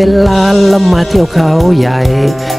เวลาเรามาเที่ยวเขาใหญ่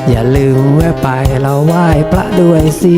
อย่าลืมแวะไปเราไหว้พระด้วยสิ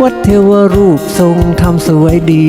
วัดเทวรูปทรงทำสวยดี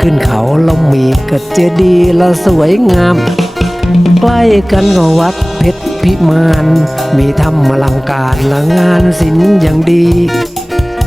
ขึ้นเขาเรามีกระเจดีละสวยงาม ใกล้กันก็วัดเพชรพิมานมีธรรมลังการและงานศิลป์อย่างดี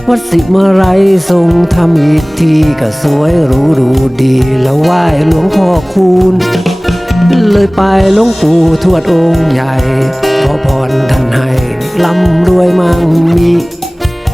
วัดสิมไรทรงทำอีกทีก็สวยหรูดูดี แล้วไหว้หลวงพ่อคูณ เลยไปหลวงปู่ทวดองค์ใหญ่ขอพรท่านให้ร่ำรวยมั่งมี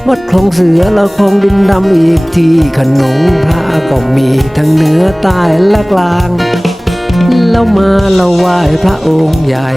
วัดคลองเสือและคลองดินดำอีกที่ขนมพระก็มีทั้งเหนือใต้และกลาง แล้วมาเราไหว้พระองค์ใหญ่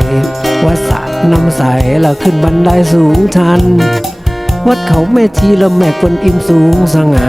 วัดสระน้ำใสแล้วขึ้นบันไดสูงชัน วัดเขาแม่ชีและแม่กวนอิมสูงสง่า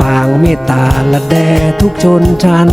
ปางเมตตาละแดทุกชนชั้น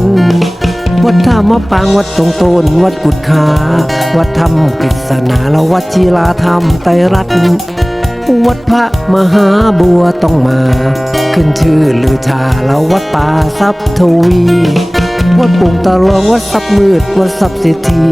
วัดท่ามะปางวัดตรงโตนวัดกุดขาวัดธรรมกฤษณาและวัดชีลาธรรมไตรรัตน์วัดพระมหาบัวต้องมา ขึ้นชื่อลือชาแล้ววัดป่าทรัพย์ทวี วัดปุ่งตะลองวัดทรัพย์มืดวัดทรัพย์เศรษฐี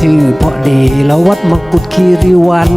ชื่อเพราะดีแล้ววัดมกุฎคีรีวัน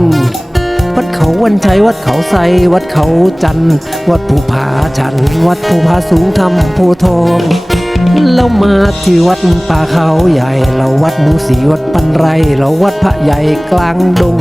วัดเขาวันชัยวัดเขาไซวัดเขาจันวัดภูผาชัน วัดภูผาสูงธรรมโพธิ์ทอง เรามาที่วัดป่าเขาใหญ่ เราวัดหมูสีวัดปันไร เราวัดพระใหญ่กลางดง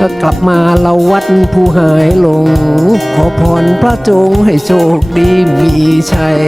ก็กลับมาเราวัดผู้หายลง ขอพรพระจงให้โชคดีมีชัย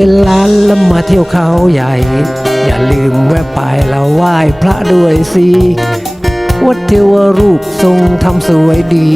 เวลาแล้วมาเที่ยวเขาใหญ่ อย่าลืมแวะไปแล้วไหว้พระด้วยสิวัดเทวรูปทรงทำสวยดี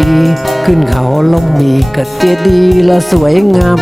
ขึ้นเขาล้มมีกระเจดีและสวยงาม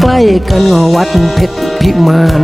ใกล้กันวัดเพชรพิมาน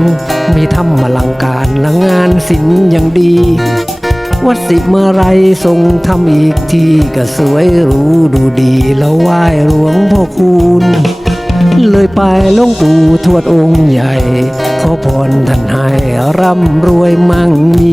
มีธรรมอลังการและงานศิลป์อย่างดี วัดสิมาไรทรงทำอีกทีก็สวยรู้ดูดีแล้วไหว้หลวงพ่อคูณ เลยไปลงปู่ทวดองค์ใหญ่ ขอพรท่านให้ร่ำรวยมั่งมี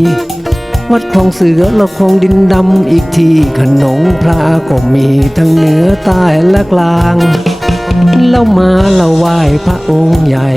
วัดคลองเสือและคลองดินดำอีกทีขนงพระก็มีทั้งเหนือใต้และกลางแล้วมาเราไหว้พระองค์ใหญ่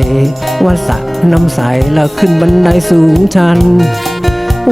วัดสระน้ำใสแล้วขึ้นบันไดสูงชัน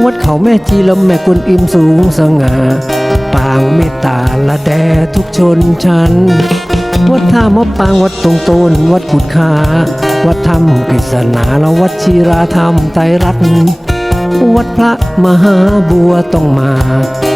วัดเขาแม่จีและแม่กวนอิมสูงสง่า ปางเมตตาละแดทุกชนชั้น วัดท่ามะปางวัดตรงโตนวัดกุดขาวัดธรรมกฤษณาและวัดชีราธรรมไตรรัตน์วัดพระมหาบัวต้องมา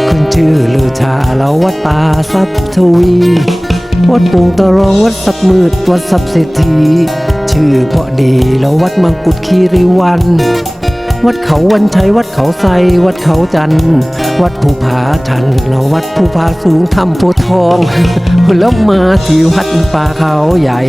ขึ้นชื่อลือชาแล้ววัดป่าทรัพทวี วัดปุงตะรองวัดสับมืดวัดสับเศรษฐีชื่อเพราะดีแล้ววัดมังกุฎคีรีวัน วัดเขาวันชัยวัดเขาไซวัดเขาจันทร์ วัดภูผาชันแล้ววัดภูผาสูงถ้ำโพทองแล้วมาที่วัดป่าเขาใหญ่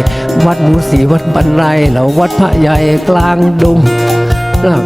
วัดหมูสีวัดบันไรแล้ววัดพระใหญ่กลางดง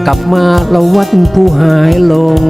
กลับมาเราวัดผู้หายลง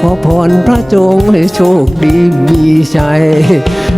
ขอพรพระจงให้โชคดีมีชัย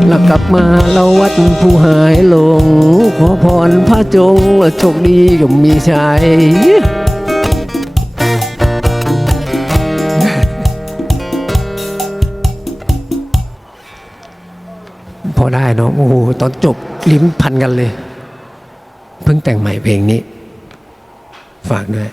แล้วกลับมาเราวัดผู้หายลง ขอพรพระจงให้โชคดีก็มีชัย อได้เนาะโอ้โหตอนจบลิ้มพันกันเลย เพิ่งแต่งใหม่เพลงนี้ ฝากด้วย